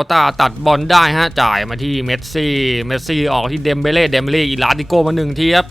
โตาตัดบอลได้ฮะจ่ายมาที่เมสซี่เมสซี่ออกที่เดมเบเล่เดมเบเล่อีลาติโกมาหนึ่งทีครับ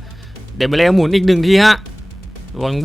เดมเบเล่หมุนอีกหนึ่งทีฮะ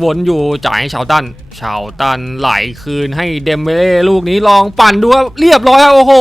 วนๆอยู่จ่ายให้ชาวตันชาวตันไหลคืนให้เดมเบเล่ลูกนี้ลองปั่นดูครับเรียบร้อยครับโอ้โห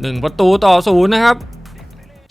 หนึ่งประตูต่อศูนย์นะครับ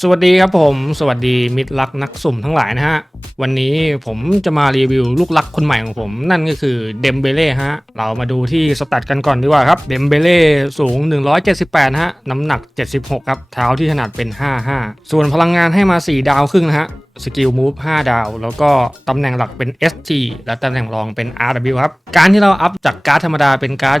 สวัสดีครับผม สวัสดีมิตรรักนักสุ่มทั้งหลายนะฮะ วันนี้ผมจะมารีวิวลูกรักคนใหม่ของผม นั่นก็คือเดมเบเล่ฮะ เรามาดูที่สแตกันก่อนดีกว่าครับ เดมเบเล่สูง 178นะฮะ น้ำหนัก 76 ครับ เท้าที่ถนัดเป็น 55 ส่วนพลังงานให้มา 4 ดาวครึ่งนะฮะสกิลมูฟ5ดาว แล้วก็ตำแหน่งหลักเป็น ST และตำแหน่งรองเป็น RW ครับ การที่เราอัพจากการ์ดธรรมดาเป็นการ์ด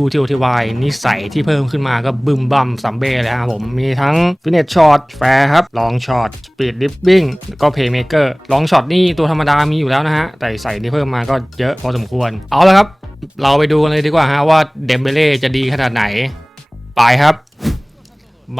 UTY นิสัยที่เพิ่มขึ้นมาก็บึมบัมซัมเบ้เลยครับผม มีทั้งฟินเนตช็อตแฟร์ครับลองช็อตสปีดดิฟบิ้งแล้วก็เพย์เมเกอร์ลองช็อตนี่ีตัวธรรมดามีอยู่แล้วนะฮะ แต่ใส่ที่เพิ่มมาก็เยอะพอสมควร เอาละครับ เราไปดูกันเลยดีกว่าฮะว่าเดมเบเล่จะดีขนาดไหน ไปครับ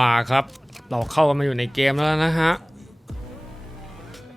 มาครับ เราเข้ากันมาอยู่ในเกมแล้วนะฮะ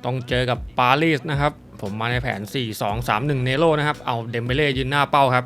ต้องเจอกับปารีสนะครับ ผมมาในแผน 4 2 3 1 เนโรนะครับ เอาเดมเบเล่ยืนหน้าเป้าครับ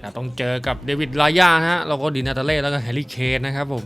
แต่ต้องเจอกับเดวิดลายานะฮะแล้วก็ดินาตาเล่แล้วก็แฮร์รี่เคนนะครับผม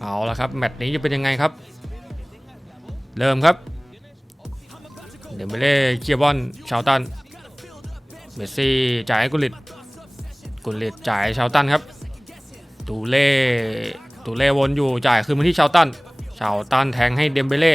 เอาละครับ แมตช์นี้จะเป็นยังไงครับ เริ่มครับ เดมเบเล่เคียบอลชาวตันเมสซี่จ่ายให้กุลิตกุลิตจ่ายชาวตันครับตูเล่ตูเล่วนอยู่จ่ายคืนมาที่ชาวตันชาวตันแทงให้เดมเบเล่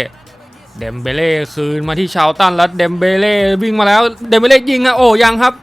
เดมเบเล่คืนมาที่ชาวตันแล้วเดมเบเล่วิ่งมาแล้วเดมเบเล่ยิงอะโอ้ยังครับ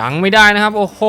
ยังไม่ได้นะครับโอ้โห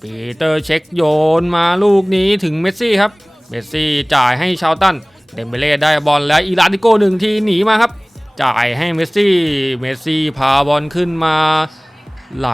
ปีเตอร์เช็คโยนมาลูกนี้ถึงเมสซี่ครับเมสซี่จ่ายให้ชาวตัน เดมเบเล่ได้บอลแล้วอีลาติโก้หนึ่งทีหนีมาครับ จ่ายให้เมสซี่ เมสซี่พาบอลขึ้นมา ไหล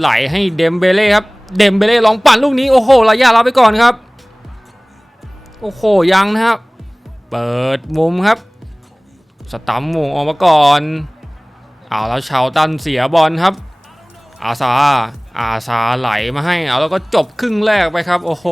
ไหลให้เดมเบเล่ครับ เดมเบเล่ลองปั่นลูกนี้โอ้โหระยะรับไปก่อนครับ โอ้โหยังนะครับ เปิดมุมครับ สตัมป์หมงออกมาก่อน เอาแล้วชาวตันเสียบอลครับ อาซา อาซาไหลมาให้ เอาแล้วก็จบครึ่งแรกไปครับ โอ้โห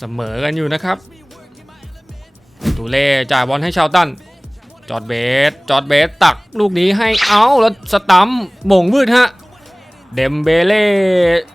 เสมอกันอยู่นะครับตูเล่จ่ายบอลให้ชาวตันจอดเบสจอดเบสตักลูกนี้ให้เอาแล้วสตัมหม่งมืดฮะเดมเบเล่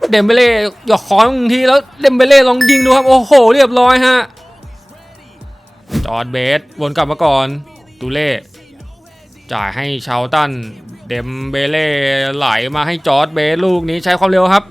เดมเบเล่หยอกคอนงทีแล้วเดมเบเล่ลองยิงดูครับโอ้โหเรียบร้อยฮะจอดเบสวนกลับมาก่อนตูเล่จ่ายให้ชาวตันเดมเบเล่ไหลมาให้จอดเบสลูกนี้ใช้ความเร็วครับ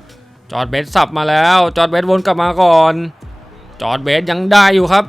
จอดเบสสับมาแล้ว จอดเบสวนกลับมาก่อน จอร์ดเบสยังได้อยู่ครับ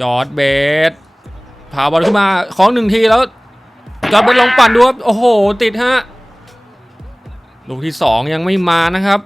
จอร์ดเบสพาบอลขึ้นมาของหนึ่งทีแล้ว จอร์ดเบสลองปั่นดูครับโอ้โห ติดฮะลูกที่2ยังไม่มานะครับ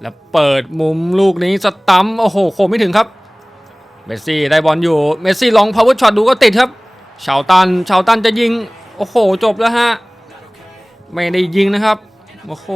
แล้วเปิดมุมลูกนี้สตัมโอ้โหโคมไม่ถึงครับเมสซี่ได้บอลอยู่เมสซี่ลองพาวเวอร์ช็อตดูก็ติดครับชาวตันชาวตันจะยิง โอ้โห จบแล้วฮะ ไม่ได้ยิงนะครับ โอ้โห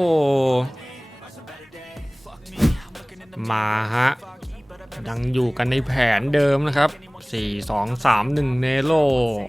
มาฮะยังอยู่กันในแผนเดิมนะครับ 4 2 3 1 เนโร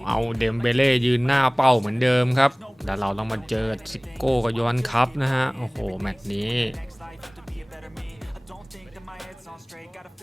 เอาเดมเบเล่ยืนหน้าเป้าเหมือนเดิมครับแล้วเราต้องมาเจอซิโก้กับยฮันครับนะฮะ โอ้โห แมตช์นี้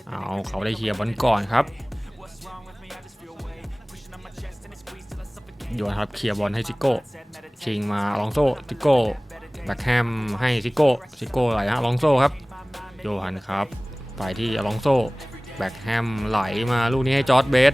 เอาเขาได้เคลียร์บอลก่อนครับโยนครับเคลียร์บอลให้ซิโก้ชิงมาลองโซ่ซิโก้แบ็คแฮมให้ซิโก้ซิโก้ไหลฮะลองโซ่ครับ โยฮันครับไปที่อลองโซแบ็คแฮมไหลมาลูกนี้ให้จอร์ดเบส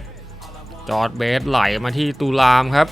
จอร์ดเบสไหลมาที่ตูลามครับ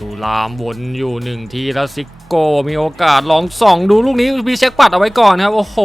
ตูลามวนอยู่หนึ่งทีแล้วซิโก้มีโอกาสลองส่องดูลูกนี้มีเช็คปัดเอาไว้ก่อนครับ โอ้โห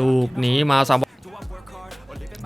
ลูกนี้มาสาม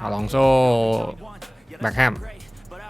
อลองโซแบ็คแฮม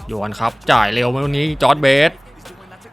โยนครับ จ่ายเร็วมาลูกนี้จอร์ดเบส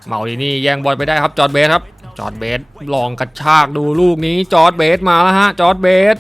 เมาดีนี่แย่งบอลไปได้ครับจอร์ดเบสครับ จอร์ดเบสลองกระชากดูลูกนี้จอร์ดเบสมาแล้วฮะจอร์ดเบส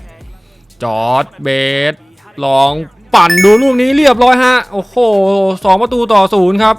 จอร์ดเบสลองปั่นดูลูกนี้เรียบร้อยฮะโอ้โหสองประตูต่อศูนย์ครับ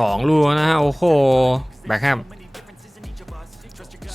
สองลูกนะฮะโอ้โหแบ็คแฮม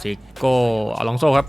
ซิโก้อลองโซครับ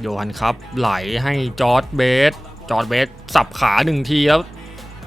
โยฮันครับไหลให้จอร์ดเบสจอร์ดเบสสับขาหนึ่งทีแล้ว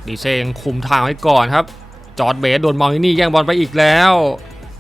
ดีเซยังคุมทางไว้ก่อนครับ จอร์ดเบสโดนมอลนี่แย่งบอลไปอีกแล้ว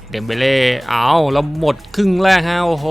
เดมเบเล่เอาแล้วหมดครึ่งแรกฮะโอ้โห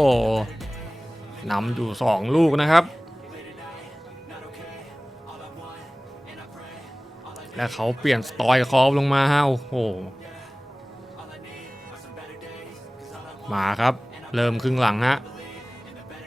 นำอยู่ 2 ลูกนะครับ และเขาเปลี่ยนสตอยคอฟลงมาฮะโอ้โห มาครับ เริ่มครึ่งหลังฮะ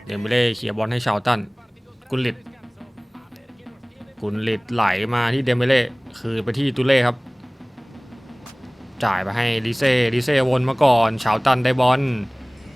เดมเบเล่เคลียบอลให้ชาวตัน กุนลิดกุนลิดไหลมาที่เดมเบเล่คือไปที่ตุเล่ครับ จ่ายไปให้ลิเซ่ลิเซ่วนมาก่อนชาวตันได้บอล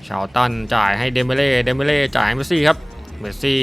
ชาวตันจ่ายให้เดมเบเล่เดมเบเล่จ่ายให้เมสซี่ครับเมสซี่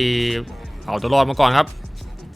เอาตัวรอดมาก่อนครับ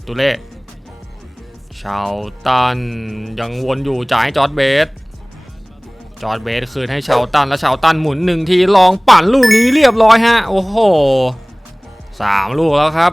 ตุเล่ชาวตันยังวนอยู่จ่ายให้จอร์ดเบสจอร์ดเบสคืนให้ชาวตันแล้วชาวตันหมุนหนึ่งทีลองปั่นลูกนี้เรียบร้อยฮะโอ้โหสามลูกแล้วครับ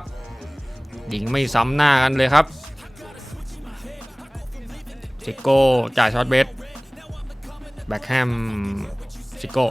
ยิงไม่ซ้ำหน้ากันเลยครับซิโก้จ่ายช็อตเบส แบ็คแฮมซิโก้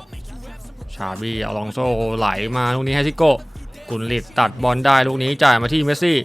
ชาบีอลองโซไหลมาลูกนี้ให้ซิโก้กุนลิดตัดบอลได้ลูกนี้จ่ายมาที่เมสซี่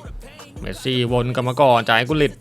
เมสซี่วนกลับมาก่อนจ่ายให้กุนลิด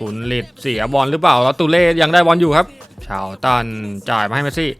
กุนลิดเสียบอลหรือเปล่า แล้วตูเล่ยังได้บอลอยู่ครับ ชาวตันจ่ายมาให้เมสซี่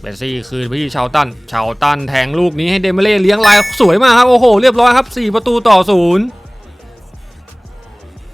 เมสซี่คืนไปที่ชาวตัน ชาวตันแทงลูกนี้ให้เดมเบเล่เลี้ยงลายสวยมากครับโอ้โหเรียบร้อยครับ4ประตูต่อศูนย์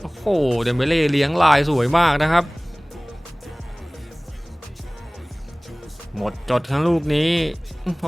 โอ้โหเดมเบเล่เลี้ยงลายสวยมากนะครับ หมดจดทั้งลูกนี้ โอ้โห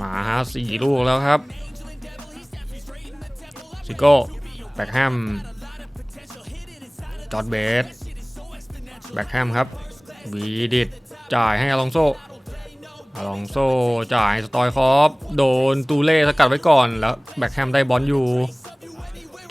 มาฮะสี่ลูกแล้วครับซิโก้แบ็คแฮมจอร์ดเบสแบ็คแฮมครับวีดิดจ่ายให้อลองโซอลองโซจ่ายสตอยคอฟโดนตูเล่สกัดไว้ก่อนแล้วแบ็คแฮมได้บอลอยู่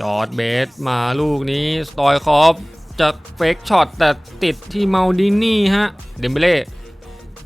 จอดเบสมาลูกนี้ สตอยคอฟจะเฟกช็อตแต่ติดที่เมาดินี่ฮะ เดมเบเล่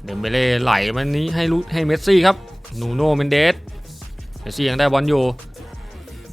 เดมเบเล่ไหลมันนี้ให้ลูให้เมสซี่ครับ นูโน่เมนเดส เมสซี่ยังได้บอลอยู่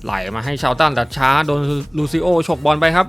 ไหลมาให้ชาวตันแต่ช้าโดนลูซิโอฉกบอลไปครับ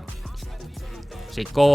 ซิโก้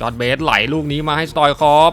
จอดเบสไหลลูกนี้มาให้สตอยคอฟ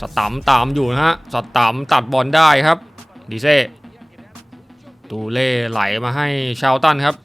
สตัมตามอยู่นะฮะ สตัมตัดบอลได้ครับ ดีเซ่ตูเล่ไหลมาให้ชาวตันครับ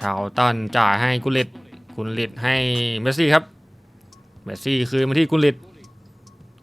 ชาวตันจ่ายให้กุลิตกุลิตให้เมสซี่ครับเมสซี่คืนมาที่กุลิต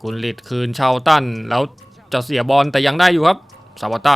กุลิตคืนชาวตันแล้วจะเสียบอลแต่ยังได้อยู่ครับซาวาต้า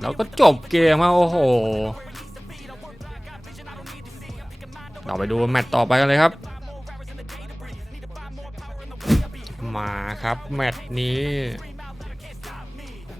แล้วก็จบเกมครับโอ้โหเราไปดูแมตต์ต่อไปกันเลยครับ มาครับแมตช์นี้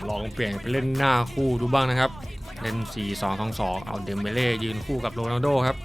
ลองเปลี่ยนไปเล่นหน้าคู่ดูบ้างนะครับ เล่น 4 2 2 2 เอาเดมเบเล่ยืนคู่กับโรนัลโดครับ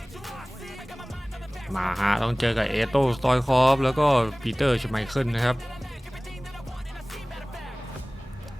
มาฮะต้องเจอกับเอโตสตอยคอฟแล้วก็ปีเตอร์ชไมเคิลนะครับ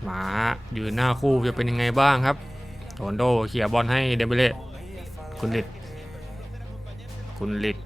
มาฮะยืนหน้าคู่จะเป็นยังไงบ้างครับโรนลโดเขี่ยบอลให้เดมเบเล่คุณลิดคุณลิด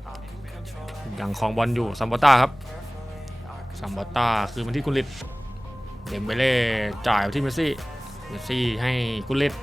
ยังครองบอลอยู่ซัมบอต้าครับซัมบอต้าคือมันที่คุณลิดเดมเบเล่จ่ายไปที่เมสซี่ เมสซี่ให้คุณลิด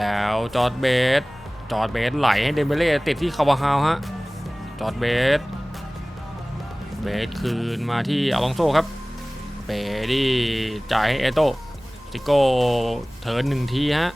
แล้วจอร์ดเบสจอร์ดเบสไหลให้เดมเบเล่ติดที่คาวาฮาวฮะจอร์ดเบสเบสคืนมาที่อลองโซครับเปดี้จ่ายให้เอโต้ติโก้เทิร์นหนึ่งทีฮะ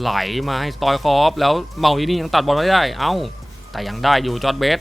ไหลมาให้สตอยคอฟแล้วเมาอีนี่ยังตัดบอลไม่ได้ เอ้า แต่ยังได้อยู่จอร์ดเบส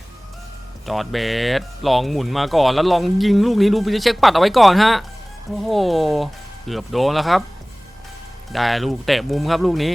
จอร์ดเบสลองหมุนมาก่อนแล้วลองยิงลูกนี้ดูปีเช็คปัดเอาไว้ก่อนฮะโอ้โหเกือบโดนแล้วครับ ได้ลูกเตะมุมครับลูกนี้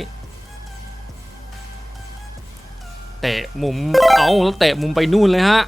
เตะมุมเอาแล้วเตะมุมไปนู่นเลยฮะ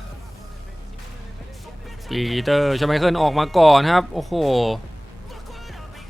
ปีเตอร์ชไมเคิลออกมาก่อนครับ โอ้โห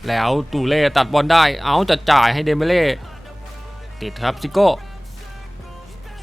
แล้วตูเล่ตัดบอลได้ เอาจะจ่ายให้เดมเบเล่ติดครับซิโก้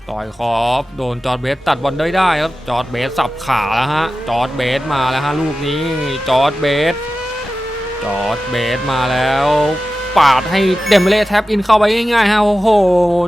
ต่อยคอฟโดนจอร์ดเบสตัดบอลได้ได้ครับจอร์ดเบสสับขาแล้วฮะจอร์ดเบสมาแล้วฮะลูกนี้จอร์ดเบสจอร์ดเบสมาแล้ว ปาดให้เดมเบเล่แท็บอินเข้าไปง่ายๆฮะโอ้โห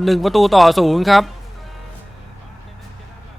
หนึ่งประตูต่อศูนย์ครับ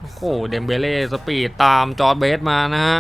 โอ้โหเดมเบเล่สปีดตามจอร์ดเบสมานะฮะ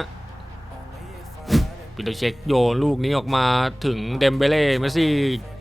ปิโตเช็คโยนลูกนี้ออกมาถึงเดมเบเล่เมสซี่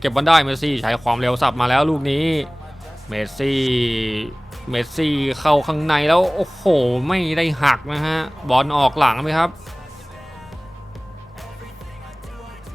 เก็บบอลได้เมสซี่ใช้ความเร็วสับมาแล้วลูกนี้เมสซี่เมสซี่เข้าข้างในแล้วโอ้โหไม่ได้หักนะฮะบอลออกหลังไหมครับ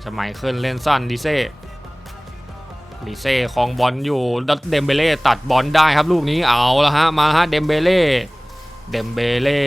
สมัยเคลื่อนเล่นสั้นดิเซ่ ดิเซ่คลองบอลอยู่ดัดเดมเบเล่ตัดบอลได้ครับลูกนี้เอาแล้วฮะมาฮะเดมเบเล่เดมเบเล่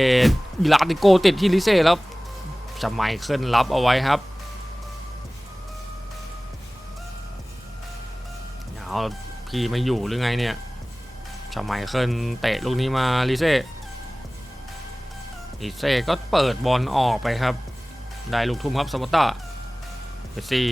อิลาติโกติดที่ลิเซ่แล้วสมัยเคลื่อนรับเอาไว้ครับเอาพี่ไม่อยู่หรือไงเนี่ยชาไมเคิลเตะลูกนี้มาลิเซ่ลิเซ่ก็เปิดบอลออกไปครับ ได้ลูกทุ่มครับสปอตตาเมสซี่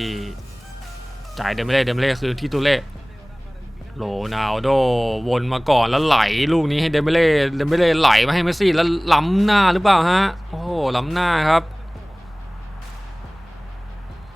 จ่ายเดมเล่เดมเล่คือที่ตูเล่โรนัลโดวนมาก่อนแล้วไหลลูกนี้ให้เดมเล่เดมเล่ไหลมาให้เมสซี่แล้วล้ำหน้าหรือเปล่าฮะโอ้โหล้ำหน้าครับ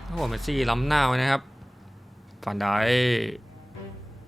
โอ้โหเมสซี่ล้ำหน้าไว้นะครับฟันได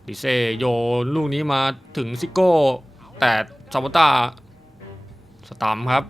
ดิเซโยนลูกนี้มาถึงซิโก้ แต่ซาบอต้าสตัมครับ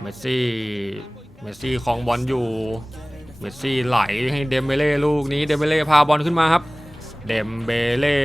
เมสซี่เมสซี่คลองบอลอยู่ เมสซี่ไหลให้เดมเบเล่ลูกนี้เดมเบเล่พาบอลขึ้นมาครับเดมเบเล่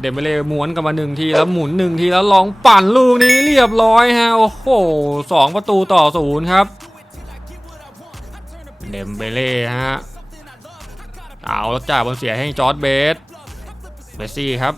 เดมเบเล่ม้วนกลันมาหนึ่งทีแล้วหมุนหนึ่งทีแล้วลองปั่นลูกนี้เรียบร้อยฮะโอ้โหสองประตูต่อศูนย์ครับเดมเบเล่ฮะเอาแล้วจ่ายบอลเสียให้จอร์ดเบสเมสซี่ครับ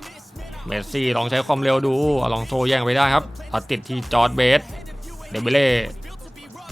เมสซี่ลองใช้ความเร็วดูอลองโซแย่งไปได้ครับเอาติดที่จอร์ดเบสเดมเบเล่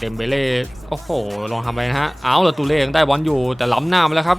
เดมเบเล่โอ้โหลองทำไปนะฮะเอาล้วตูเล่ยังได้บอลอยู่แต่ล้ำหน้ามาแล้วครับ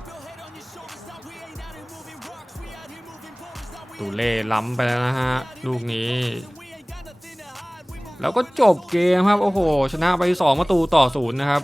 ตูเล่ล้ำไปแล้วนะฮะลูกนี้ แล้วก็จบเกมครับโอ้โห ชนะไป2ประตูต่อศูนย์นะครับ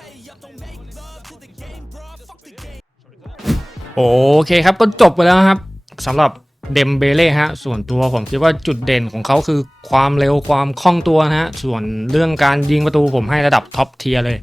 โอเคครับก็จบไปแล้วครับสำหรับ เดมเบเล่ฮะส่วนตัวผมคิดว่าจุดเด่นของเขาคือความเร็วความคล่องตัวนะฮะส่วนเรื่องการยิงประตูผมให้ระดับท็อปเทียร์เลย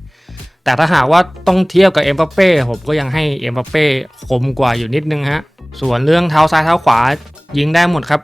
แต่ถ้าหากว่าต้องเทียบกับเอ็มบัปเป้ผมก็ยังให้เอ็มบัปเป้คมกว่าอยู่นิดนึงฮะส่วนเรื่องเท้าซ้ายเท้าขวายิงได้หมดครับ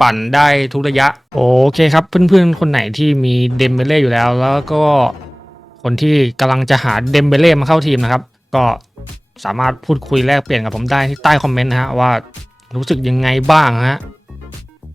ปั่นได้ทุกระยะ โอเคครับเพื่อนๆ คนไหนที่มีเดมเบเล่อยู่แล้ว แล้วก็คนที่กำลังจะหาเดมเบเล่มาเข้าทีมนะครับ ก็สามารถพูดคุยแลกเปลี่ยนกับผมได้ที่ใต้คอมเมนต์นะฮะว่า รู้สึกยังไงบ้างฮะ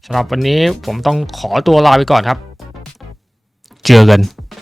สำหรับวันนี้ผมต้องขอตัวลาไปก่อนครับ เจอกัน